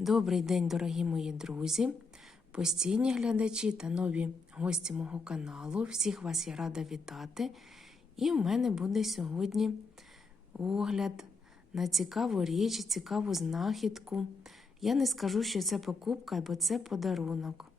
Добрий день, дорогі мої друзі, постійні глядачі та нові гості мого каналу. Всіх вас я рада вітати. І в мене буде сьогодні огляд на цікаву річ, цікаву знахідку. Я не скажу, що це покупка, бо це подарунок.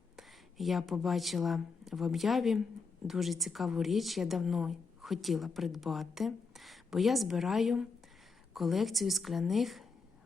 Я побачила в об'яві дуже цікаву річ. Я давно хотіла придбати, бо я збираю колекцію скляних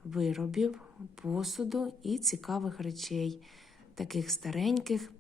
виробів, посуду і цікавих речей, таких стареньких,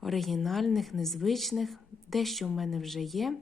оригінальних, незвичних, дещо в мене вже є.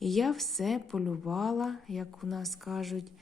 І я все полювала, як у нас кажуть,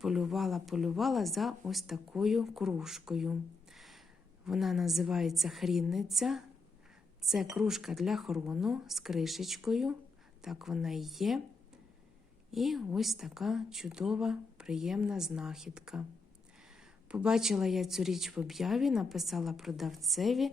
полювала, полювала за ось такою кружкою. Вона називається хрінниця. Це кружка для хрону з кришечкою. Так вона і є. І ось така чудова, приємна знахідка. Побачила я цю річ в об'яві, написала продавцеві,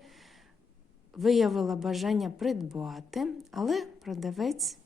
виявила бажання придбати, але продавець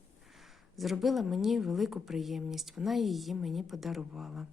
зробила мені велику приємність. Вона її мені подарувала.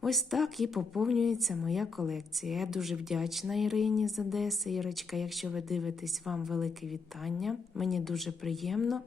Ось так і поповнюється моя колекція. Я дуже вдячна Ірині з Одеси. Ірочка, якщо ви дивитесь, вам велике вітання. Мені дуже приємно.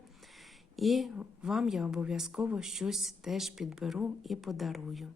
І вам я обов'язково щось теж підберу і подарую.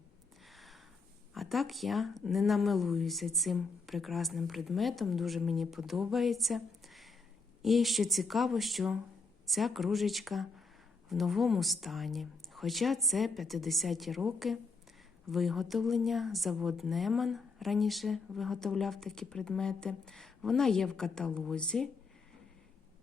Так я не намилуюся цим прекрасним предметом, дуже мені подобається. І що цікаво, що ця кружечка в новому стані. Хоча це 50-ті роки виготовлення, завод Неман раніше виготовляв такі предмети. Вона є в каталозі,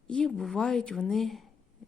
і бувають вони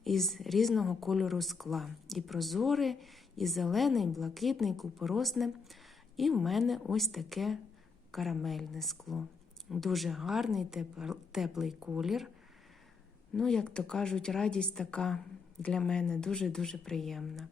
із різного кольору скла. І прозоре, і зелене, і блакитне, і купоросне. І в мене ось таке карамельне скло. Дуже гарний, теплий колір. Ну, як то кажуть, радість така для мене дуже-дуже приємна.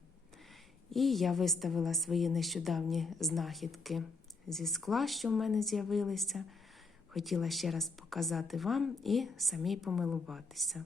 І я виставила свої нещодавні знахідки зі скла, що в мене з'явилися. Хотіла ще раз показати вам і самій помилуватися.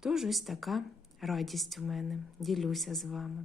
Тож ось така радість у мене. Ділюся з вами.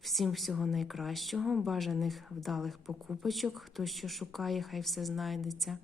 Всім всього найкращого, бажаних вдалих покупочок, хто що шукає, хай все знайдеться.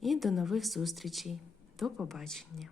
І до нових зустрічей. До побачення!